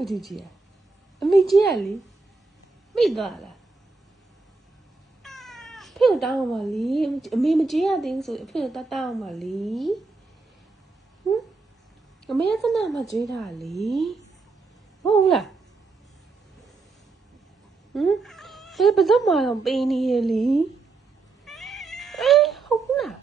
ကကြည့်ကြည့်ရအမေကြီးရလေမိသွားလားဖေကိုတောင်းအောင်ပါလေအမေမကြည့်ရသေးဘူးဆိုအဖေကိုတတ်တောင်းအောင်ပါလေဟမ်အမေကသနာမကြွေးတာလေဟုတ်ဘူးလားဟမ်ဖေဘယ်တော့မှတော့ပေးနေရလေအေးဟုတ်ဘူးလား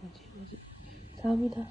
မကြည့်မကြည့်စားပြီးသား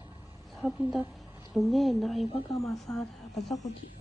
စားပြီးသား လုံငယ်နိုင်ဘက်ကမှစားတာဘာသာကိုကြည့်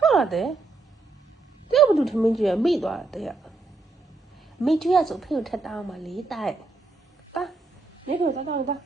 ဟုတ်တယ်တဲ့ဘယ်သူထမင်းကြီးရမိသွားတယ်တဲ့မိကျွေးရဆိုဖေကိုထက်တောင်းမှလေတိုက်တာနေဖေကိုတောင်းတောင်းတာ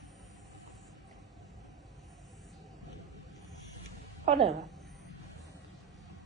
ဟုတ်တယ်ပါ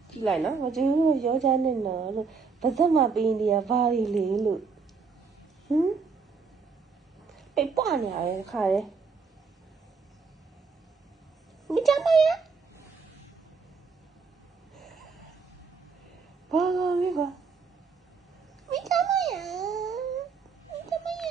ကြည့်လိုက်နော်မကျူးလို့ရောချမ်းနေနော်လို့ပါဇက်မှာပေးနေရဘာတွေလေလို့ဟမ် ပေပွားနေရတယ်ခါရဲမကြမ်းမရဘာကလေးပါမကြမ်းမရမကြမ်းမရ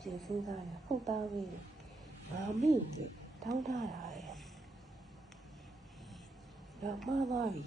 ကျေစင်းစားရဟုတ်သားပဲငါမိလေတောင်းထားတာလေငါမှားသွားပြီ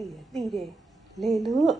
တည်တယ်တည်တယ်လေလို့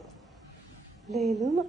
လေလို့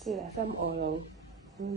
စီလာစမ်းအော်ရော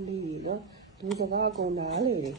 လီနော်လူစကားအကုန်နားလေတယ်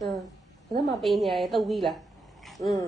အင်းဘယ်မှာပေးနေရလဲတုတ်ပြီးလားอืม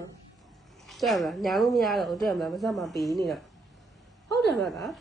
တဲ့မလားညာလို့မရတော့တဲ့မလားမစမှာပေးနေတာဟုတ်တယ်မလား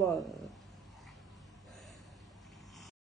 ဘော